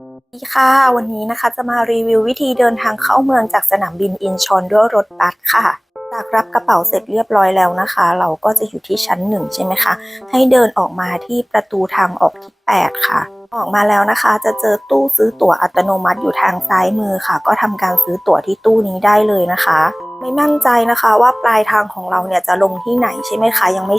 สวัสดีค่ะ วันนี้นะคะจะมารีวิววิธีเดินทางเข้าเมืองจากสนามบินอินชอนด้วยรถบัสค่ะ จากรับกระเป๋าเสร็จเรียบร้อยแล้วนะคะ เราก็จะอยู่ที่ชั้นหนึ่งใช่ไหมคะ ให้เดินออกมาที่ประตูทางออกที่ 8 ค่ะ ออกมาแล้วนะคะ จะเจอตู้ซื้อตั๋วอัตโนมัติอยู่ทางซ้ายมือค่ะ ก็ทำการซื้อตั๋วที่ตู้นี้ได้เลยนะคะ ไม่มั่นใจนะคะว่าปลายทางของเราเนี่ยจะลงที่ไหนใช่ไหมคะยังไม่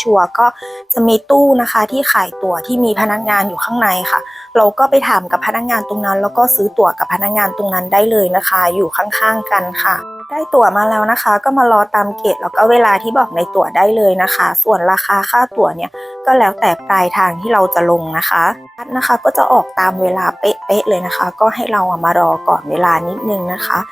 ชัวร์ก็จะมีตู้นะคะที่ขายตั๋วที่มีพนักงานอยู่ข้างในค่ะ เราก็ไปถามกับพนักงานตรงนั้น แล้วก็ซื้อตั๋วกับพนักงานตรงนั้นได้เลยนะคะ อยู่ข้างๆกันค่ะ ได้ตั๋วมาแล้วนะคะ ก็มารอตามเกตแล้วก็เวลาที่บอกในตั๋วได้เลยนะคะ ส่วนราคาค่าตั๋วเนี่ยก็แล้วแต่ปลายทางที่เราจะลงนะคะบัสนะคะก็จะออกตามเวลาเป๊ะๆเลยนะคะ ก็ให้เราอะมารอก่อนเวลานิดนึงนะคะ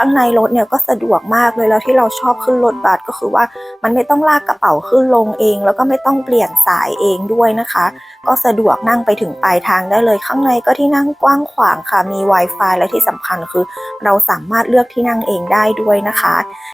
ข้างในรถเนี่ยก็สะดวกมากเลยแล้วที่เราชอบขึ้นรถบัสก็คือว่ามันไม่ต้องลากกระเป๋าขึ้นลงเอง แล้วก็ไม่ต้องเปลี่ยนสายเองด้วยนะคะ ก็สะดวกนั่งไปถึงปลายทางได้เลยข้างในก็ที่นั่งกว้างขวางค่ะมี Wi-Fi และที่สำคัญคือ เราสามารถเลือกที่นั่งเองได้ด้วยนะคะ